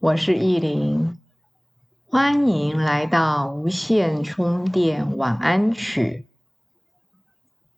我是意林，欢迎来到无线充电晚安曲。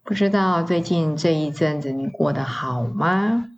不知道最近这一阵子你过得好吗？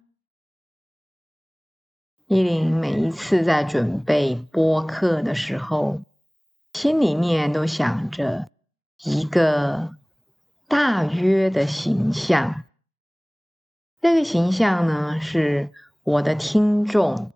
依林每一次在准备播客的时候，心里面都想着一个大约的形象。这个形象呢，是我的听众。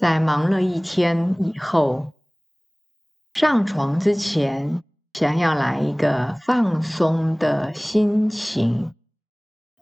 在忙了一天以后，上床之前，想要来一个放松的心情，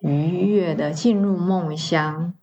愉悦的进入梦乡。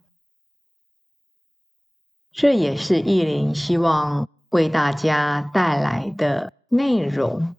这也是意林希望为大家带来的内容。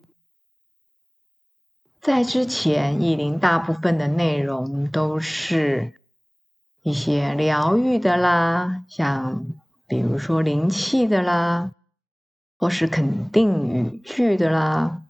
在之前，意林大部分的内容都是一些疗愈的啦，像。比如说灵气的啦，或是肯定语句的啦，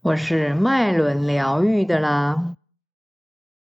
或是脉轮疗愈的啦。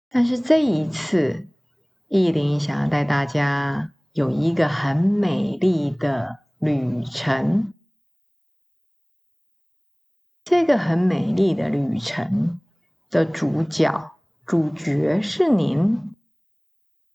但是这一次，意林想要带大家有一个很美丽的旅程。这个很美丽的旅程的主角、主角是您。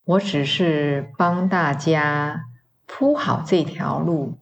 我只是帮大家铺好这条路，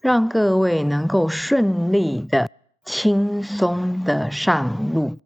让各位能够顺利的、轻松的上路。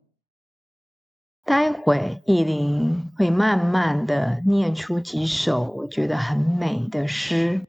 待会意林会慢慢的念出几首我觉得很美的诗，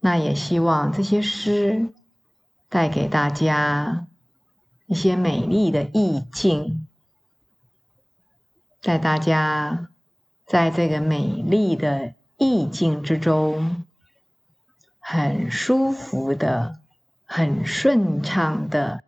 那也希望这些诗带给大家一些美丽的意境，带大家。在这个美丽的意境之中，很舒服的、很顺畅的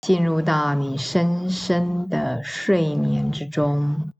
进入到你深深的睡眠之中。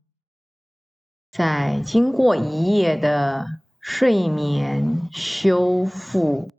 在经过一夜的睡眠修复，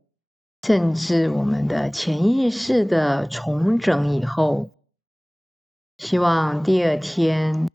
甚至我们的潜意识的重整以后，希望第二天。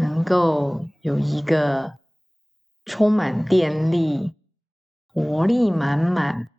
能够有一个充满电力、活力满满，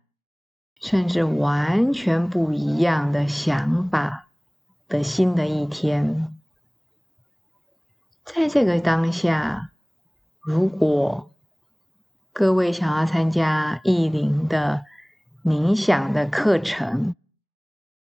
甚至完全不一样的想法的新的一天，在这个当下，如果各位想要参加意林的冥想的课程，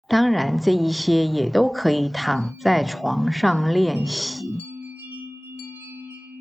当然这一些也都可以躺在床上练习。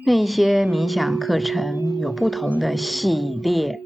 那些冥想课程有不同的系列，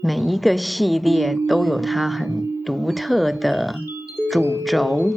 每一个系列都有它很独特的主轴，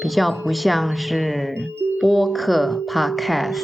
比较不像是播客 （podcast），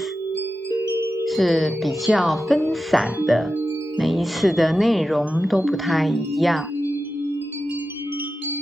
是比较分散的，每一次的内容都不太一样。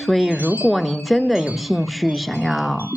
所以，如果你真的有兴趣，想要。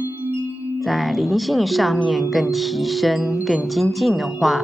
在灵性上面更提升、更精进的话，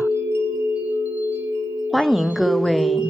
欢迎各位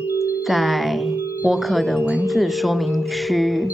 在播客的文字说明区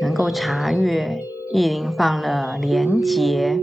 能够查阅意林放了连结，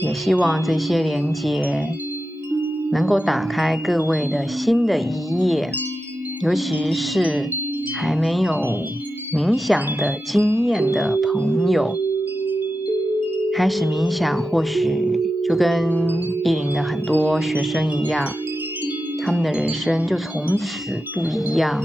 也希望这些连结能够打开各位的新的一页，尤其是还没有冥想的经验的朋友。开始冥想，或许就跟意林的很多学生一样，他们的人生就从此不一样。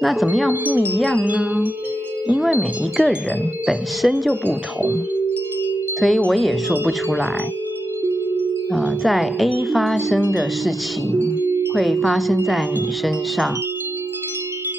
那怎么样不一样呢？因为每一个人本身就不同，所以我也说不出来。呃，在 A 发生的事情会发生在你身上，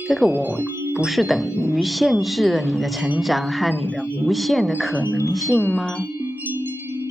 这个我。不是等于限制了你的成长和你的无限的可能性吗？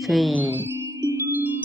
所以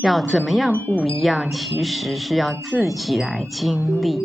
要怎么样不一样，其实是要自己来经历。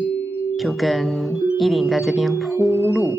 就跟依琳在这边铺路，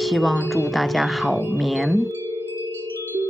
希望祝大家好眠。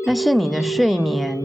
但是你的睡眠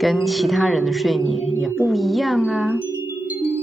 跟其他人的睡眠也不一样啊。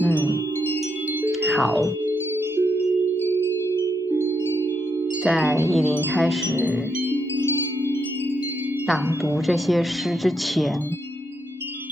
嗯，好。在依琳开始朗读这些诗之前，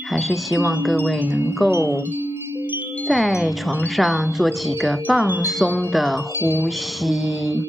还是希望各位能够在床上做几个放松的呼吸，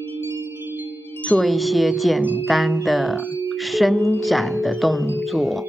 做一些简单的伸展的动作，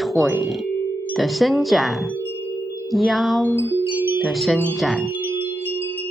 腿的伸展，腰的伸展。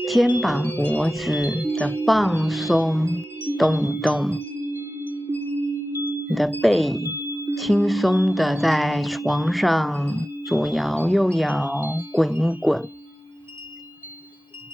肩膀、脖子的放松，动一动；你的背轻松的在床上左摇右摇、滚一滚。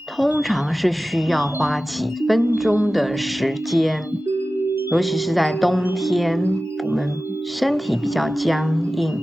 通常是需要花几分钟的时间，尤其是在冬天，我们身体比较僵硬，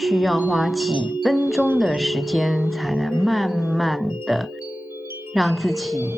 需要花几分钟的时间才能慢慢的。让自己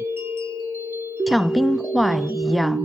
像冰块一样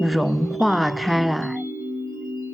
融化开来，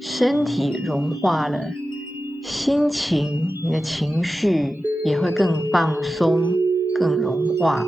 身体融化了，心情、你的情绪也会更放松、更融化。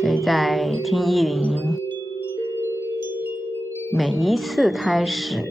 所以在听意林每一次开始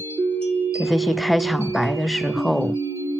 的这些开场白的时候，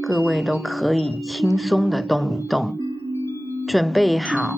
各位都可以轻松的动一动，准备好。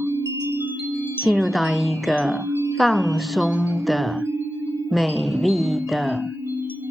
进入到一个放松的、美丽的、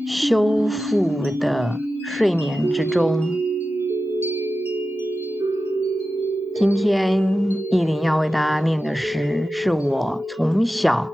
修复的睡眠之中。今天依林要为大家念的诗，是我从小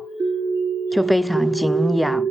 就非常敬仰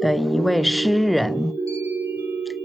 的一位诗人。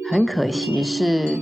很可惜是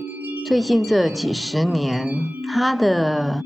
最近这几十年，他的。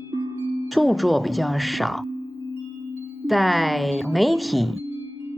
著作比较少，在媒体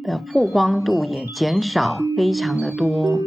的曝光度也减少非常的多，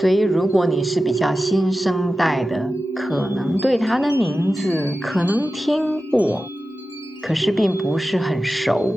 所以如果你是比较新生代的，可能对他的名字可能听过，可是并不是很熟，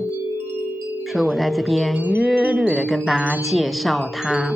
所以我在这边约略的跟大家介绍他。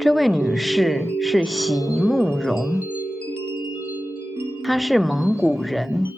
这位女士是席慕容。他是蒙古人，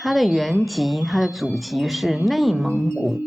他的原籍、他的祖籍是内蒙古，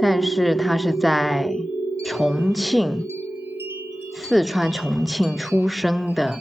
但是他是在重庆，四川重庆出生的。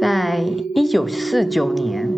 在一九四九年，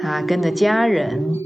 他跟着家人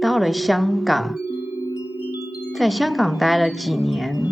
到了香港，在香港待了几年，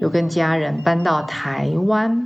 又跟家人搬到台湾。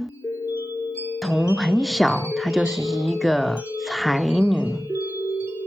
从很小，她就是一个才女，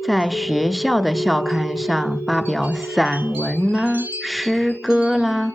在学校的校刊上发表散文啦、诗歌啦。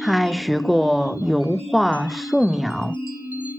她还学过油画、素描，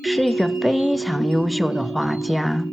是一个非常优秀的画家。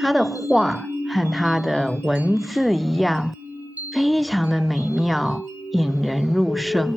她的画和她的文字一样，非常的美妙，引人入胜。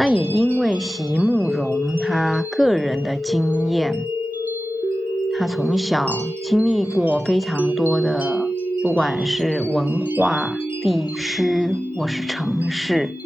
那也因为席慕容他个人的经验，他从小经历过非常多的，不管是文化、地区或是城市，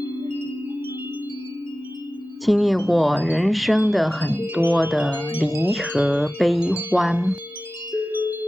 经历过人生的很多的离合悲欢，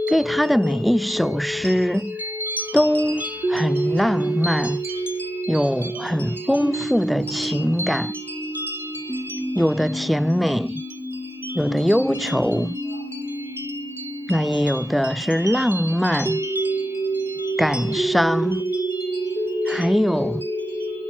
所以他的每一首诗都很浪漫。有很丰富的情感，有的甜美，有的忧愁，那也有的是浪漫、感伤，还有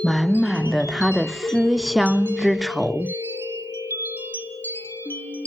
满满的他的思乡之愁，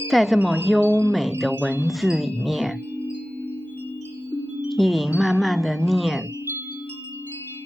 在这么优美的文字里面，依琳慢慢的念。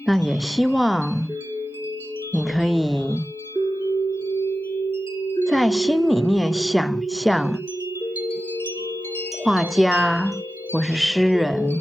那也希望你可以在心里面想象画家或是诗人，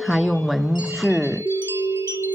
他用文字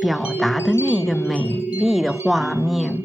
表达的那个美丽的画面，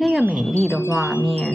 那个美丽的画面，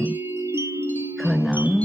可能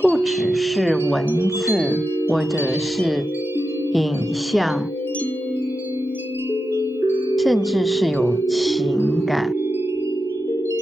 不只是文字，或者是影像，甚至是有情感，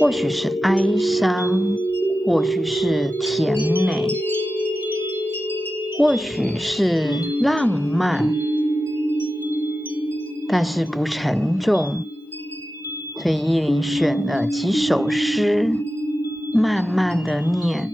或许是哀伤，或许是甜美，或许是浪漫，但是不沉重。所以依林选了几首诗，慢慢的念，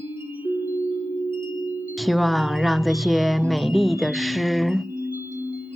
希望让这些美丽的诗，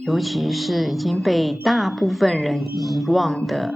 尤其是已经被大部分人遗忘的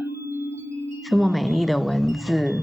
这么美丽的文字，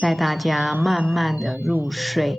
带大家慢慢的入睡。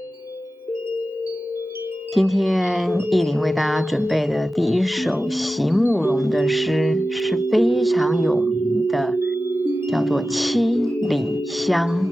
今天意林为大家准备的第一首席慕容的诗是非常有名。的叫做《七里香》，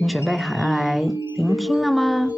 你准备好要来聆听了吗？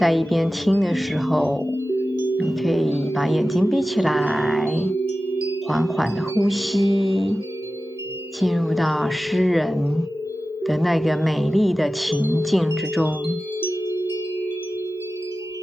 在一边听的时候，你可以把眼睛闭起来，缓缓的呼吸，进入到诗人的那个美丽的情境之中。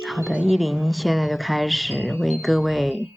好的，依林现在就开始为各位。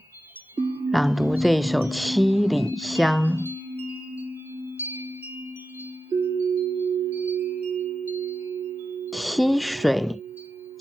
朗读这首《七里香》。溪水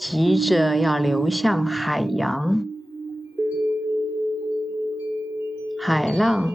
急着要流向海洋，海浪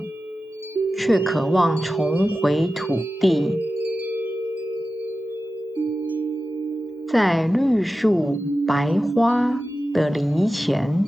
却渴望重回土地，在绿树白花的篱前。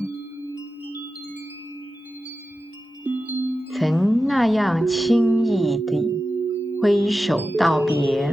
曾那样轻易地挥手道别，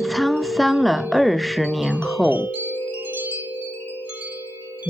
沧桑了二十年后，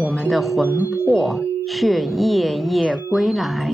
我们的魂魄却夜夜归来，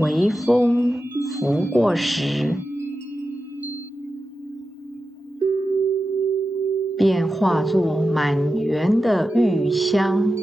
微风拂过时。便化作满园的玉香。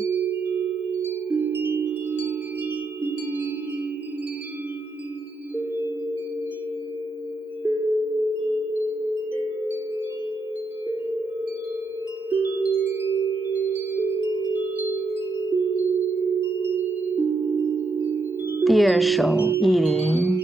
第二首意林，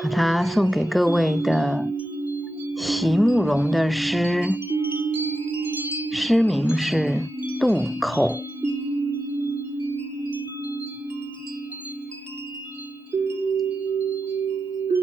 把它送给各位的席慕容的诗。诗名是《渡口》，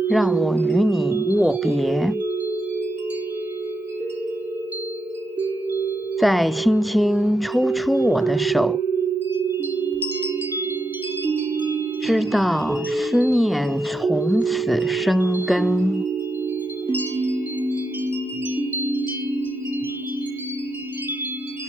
让我与你握别，再轻轻抽出我的手，知道思念从此生根。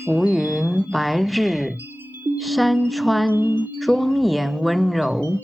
浮云白日，山川庄严温柔，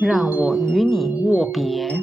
让我与你握别，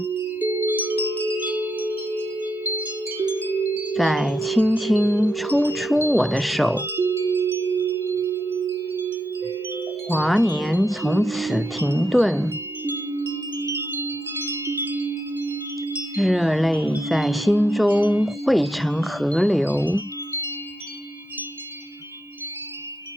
再轻轻抽出我的手，华年从此停顿。热泪在心中汇成河流，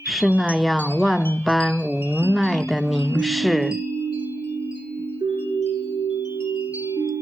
是那样万般无奈的凝视。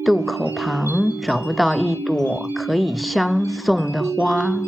渡口旁找不到一朵可以相送的花，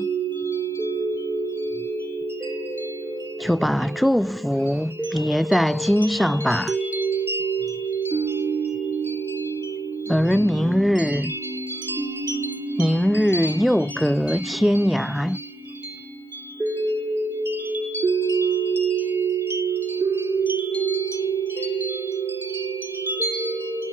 就把祝福别在襟上吧。而明日，明日又隔天涯。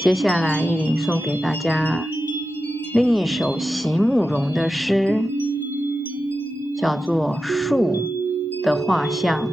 接下来，依林送给大家。另一首席慕容的诗，叫做《树的画像》。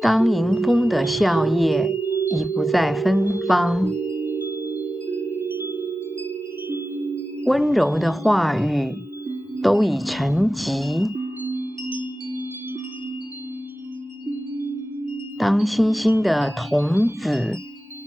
当迎风的笑靥已不再芬芳，温柔的话语都已沉寂。当星星的童子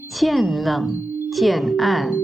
渐冷渐暗，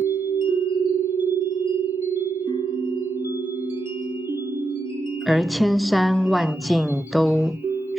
而千山万径都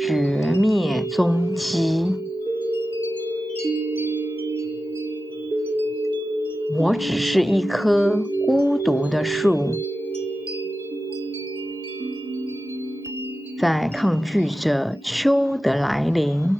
绝灭踪迹，我只是一棵孤独的树，在抗拒着秋的来临。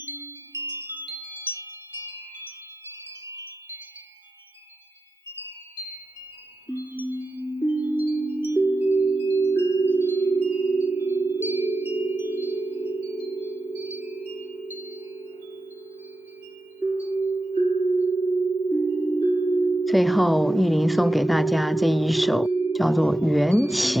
最后，玉林送给大家这一首，叫做《缘起》。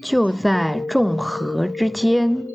就在众河之间，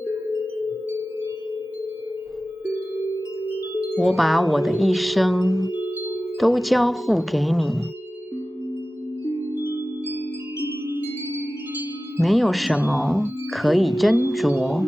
我把我的一生都交付给你，没有什么可以斟酌。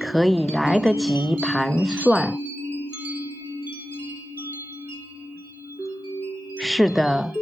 可以来得及盘算。是的，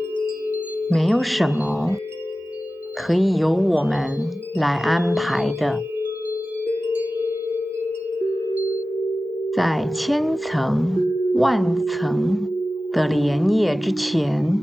没有什么可以由我们来安排的。在千层万层的莲叶之前，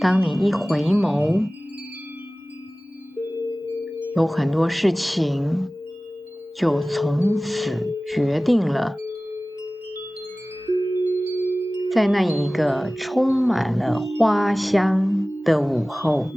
当你一回眸。有很多事情就从此决定了，在那一个充满了花香的午后，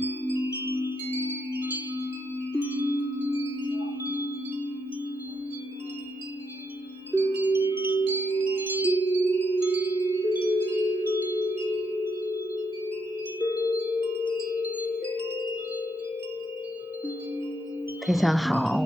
非常好，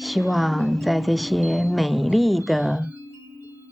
希望在这些美丽的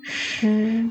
诗，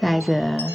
带着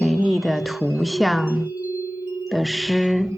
美丽的图像的诗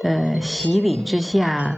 的洗礼之下，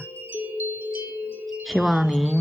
希望您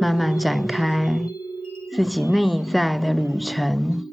慢慢展开自己内在的旅程，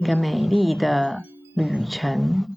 一个美丽的。旅程，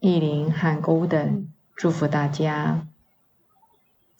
意林和 Golden 祝福大家，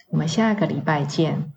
我们下个礼拜见。